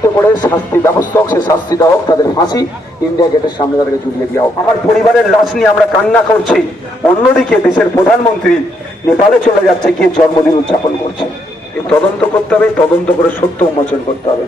চিহ্নিত করে শাস্তি ব্যবস্থা হোক, সে শাস্তি দেওয়া হোক, তাদের ফাঁসি ইন্ডিয়া গেটের সামনে তাদেরকে ঝুলিয়ে দেওয়া হোক। আমার পরিবারের লাশ নিয়ে আমরা কান্না করছি। অন্যদিকে দেশের প্রধানমন্ত্রী নেপালে চলে যাচ্ছে, গিয়ে জন্মদিন উদযাপন করছে। তদন্ত করতে হবে, তদন্ত করে সত্য উন্মোচন করতে হবে।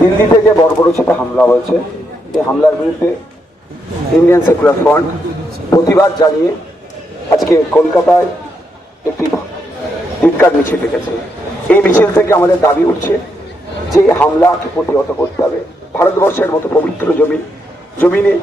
দিল্লিতে যে বর্বরচিত হামলা হয়েছে, এই হামলার বিরুদ্ধে ইন্ডিয়ান সেকুলার ফ্রন্ট প্রতিবাদ জানিয়ে আজকে কলকাতায় একটি চিৎকার মিছিল রেখেছে এই মিছিল থেকে আমাদের দাবি উঠছে যে হামলাকে প্রতিহত করতে হবে। ভারতবর্ষের মতো পবিত্র জমি জমিনে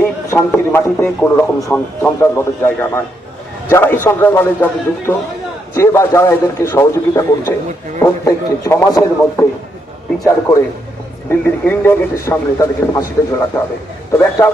এই শান্তির মাটিতে কোনো রকম সন্ত্রাসবাদের জায়গা নয়। যারা এই সন্ত্রাসবাদের সাথে যুক্ত, যে বা যারা এদেরকে সহযোগিতা করছে, প্রত্যেককে ছ মাসের মধ্যে বিচার করে দিল্লির ইন্ডিয়া গেটের সামনে তাদেরকে ফাঁসিতে ঝোলাতে হবে। তবে একটা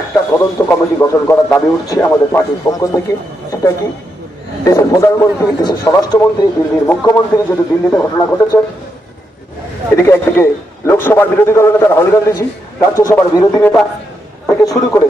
একটা তদন্ত কমিটি গঠন করার দাবি উঠছে আমাদের পার্টির পক্ষ থেকে। সেটা কি? দেশের প্রধানমন্ত্রী, দেশের স্বরাষ্ট্রমন্ত্রী, দিল্লির মুখ্যমন্ত্রী যদি দিল্লিতে ঘটনা ঘটেছে, এদিকে একদিকে লোকসভার বিরোধী দলনেতা রাহুল গান্ধীজি, রাজ্যসভার বিরোধী নেতা থেকে শুরু করে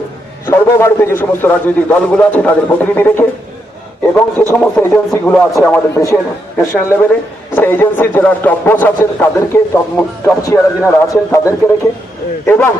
সর্বভারতীয় যে সমস্ত রাজনৈতিক দলগুলো আছে তাদের প্রতিনিধি রেখে, এবং যে সমস্ত এজেন্সিগুলো আছে আমাদের দেশের ন্যাশনাল লেভেলে সেই এজেন্সির যারা টপ বস আছেন তাদেরকে টপ টপ চেয়ারা যিনারা আছেন তাদেরকে রেখে, এবং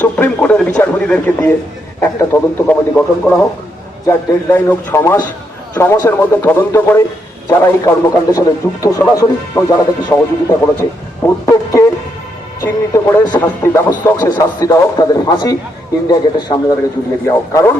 সুপ্রিম কোর্টের বিচারপতিদেরকে দিয়ে একটা তদন্ত কমিটি গঠন করা হোক, যার ডেডলাইন হোক ছ মাস ছ মাসের মধ্যে তদন্ত করে যারা এই কর্মকাণ্ডের সাথে যুক্ত সরাসরি এবং যারা তাকে সহযোগিতা করেছে, প্রত্যেককে চিহ্নিত করে শাস্তি ব্যবস্থা হোক, সে শাস্তি দেওয়া হোক, তাদের ফাঁসি ইন্ডিয়া গেটের সামনে তাদেরকে ঝুলিয়ে দেওয়া হোক। কারণ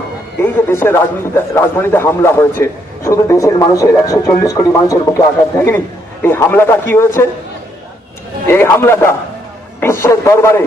এই যে দেশের রাজনীতিতে, রাজধানীতে হামলা হয়েছে, শুধু দেশের মানুষের একশো চল্লিশ কোটি মানুষের বুকে আঘাত থাকেনি এই হামলাটা কি হয়েছে? এই হামলাটা বিশ্বের দরবারে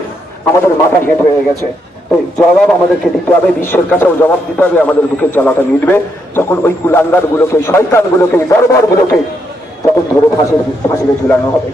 আমাদের মাথা হেঁট হয়ে গেছে। জবাব আমাদেরকে দিতে হবে বিশ্বের কাছেও জবাব দিতে হবে আমাদের বুকের জ্বালাটা মিটবে। যখন ওই কুলাঙ্গার গুলোকে শয়তান গুলোকে বর্বর গুলোকে যখন ধরে ফাঁসির ফাঁসিতে ঝুলানো হবে।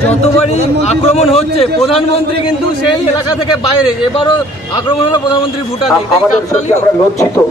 যতবারই আক্রমণ হচ্ছে প্রধানমন্ত্রী কিন্তু সেই এলাকা থেকে বাইরে। এবারও আক্রমণ হলো প্রধানমন্ত্রী ভুটানে। আম- আমাদের সত্যি আমরা লজ্জিত।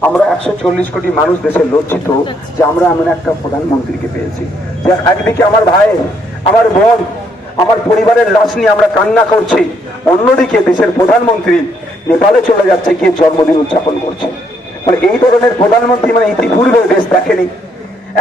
আমরা একশো চল্লিশ কোটি মানুষ দেশে লজ্জিত যে আমরা এমন একটা প্রধানমন্ত্রীকে পেয়েছি। যে একদিকে আমার ভাই আমার বোন আমার পরিবারের লাশ নিয়ে আমরা কান্না করছি। অন্যদিকে দেশের প্রধানমন্ত্রী নেপালে চলে যাচ্ছে গিয়ে জন্মদিন উদযাপন করছে। মানে এই ধরনের প্রধানমন্ত্রী মানে ইতিপূর্বে দেশ দেখেনি।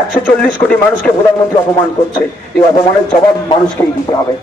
একশো চল্লিশ কোটি মানুষকে প্রধানমন্ত্রী অপমান করছে। এই অপমানের জবাব মানুষকেই দিতে হবে।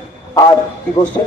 আর কি করছে?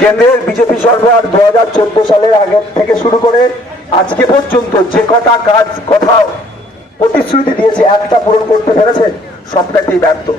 কেন্দ্রের বিজেপি সরকার দু হাজার চোদ্দ সালের আগে থেকে শুরু করে আজকে পর্যন্ত যে কটা কাজ কথা প্রতিশ্রুতি দিয়েছে একটা পূরণ করতে পেরেছে? সবটাতেই ব্যর্থ।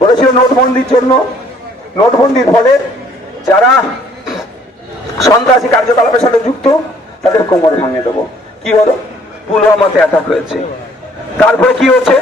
বলেছিল নোটবন্দির জন্য। নোটবন্দির ফলে যারা সন্ত্রাসী কার্যকলাপের সাথে যুক্ত, তাদের কোমর ভাঙিয়ে দেবো। কি হলো? পুলওয়ামাতে অ্যাটাক হয়েছে। তারপরে কি হচ্ছে?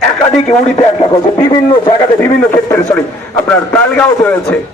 একাধিক উড়িতে অ্যাটাক হয়েছে। বিভিন্ন জায়গাতে, বিভিন্ন ক্ষেত্রে সরি আপনার তালগাঁওতে হয়েছে।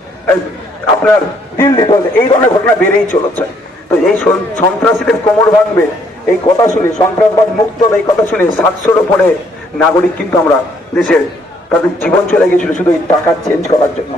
আপনার দিল্লিতে হয়েছে। এই ধরনের ঘটনা বেড়েই চলেছে। তো এই সন্ত্রাসীদের কোমর ভাঙবে। এই কথা শুনে সন্ত্রাসবাদ মুক্ত এই কথা শুনে সাতশোর উপরে নাগরিক কিন্তু আমরা দেশের তাদের জীবন চলে গেছিল শুধু এই টাকা চেঞ্জ করার জন্য।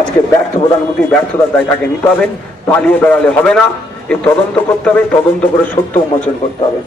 আজকে ব্যর্থ প্রধানমন্ত্রী ব্যর্থতার দায় তাকে নিতে হবে পালিয়ে বেড়ালে হবে না এই তদন্ত করতে হবে তদন্ত করে সত্য উন্মোচন করতে হবে।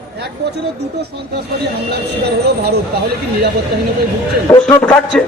প্রশ্ন থাকছে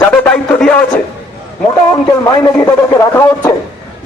যাদের দায়িত্ব দেওয়া হচ্ছে মোটা অঙ্কের মাইনে দিয়ে তাদেরকে রাখা হচ্ছে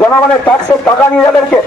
জনগণের ট্যাক্সের টাকা নিয়ে যাদেরকে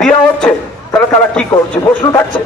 দেওয়া হচ্ছে তাহলে তারা কি করছে? প্রশ্ন থাকছে।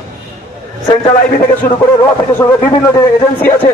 সেন্ট্রাল আইবি থেকে শুরু করে র থেকে শুরু করে বিভিন্ন যে এজেন্সি আছে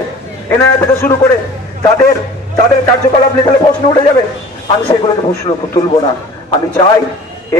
এনআইএ থেকে শুরু করে তাদের তাদের কার্যকলাপ নিয়ে তাহলে প্রশ্ন উঠে যাবে। আমি সেগুলোকে প্রশ্ন তুলবো না। আমি চাই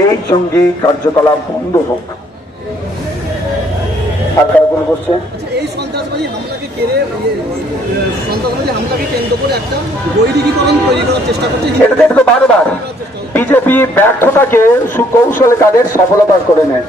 এই জঙ্গি কার্যকলাপ বন্ধ হোক। আর কারও কোনো করছে? আচ্ছা, এই সন্ত্রাসবাদী হামলাকে কেড়ে ইয়ে, সন্ত্রাসবাদী হামলাকে কেন্দ্র করে একটা বৈদিকীকরণ তৈরি করার চেষ্টা করছে। এটা দেখতো বারবার। বিজেপি ব্যর্থতাকে সুকৌশলে তাদের সফলতা করে নেয়।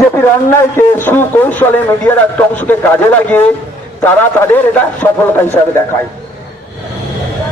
বিজেপির অন্যায়কে সুকৌশলে মিডিয়ার একটা অংশকে কাজে লাগিয়ে তারা তাদের এটা সফলতা হিসাবে দেখায়।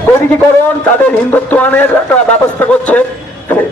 বৈদিকীকরণ, তাদের হিন্দুত্ব আনের একটা ব্যবস্থা করছে।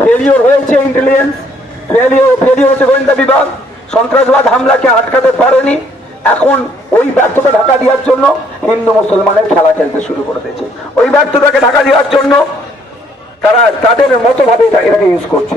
ফেলিওর হয়েছে ইন্টেলিজেন্স ফেলিওর ফেলিওর হচ্ছে গোয়েন্দা বিভাগ। সন্ত্রাসবাদ হামলাকে আটকাতে পারেনি। এখন ওই ব্যর্থতা ঢাকা দেওয়ার জন্য হিন্দু মুসলমানের খেলা খেলতে শুরু করে দিয়েছে। ওই ব্যর্থতাকে ঢাকা দেওয়ার জন্য তারা তাদের মতো ভাবে এটাকে ইউজ করছে।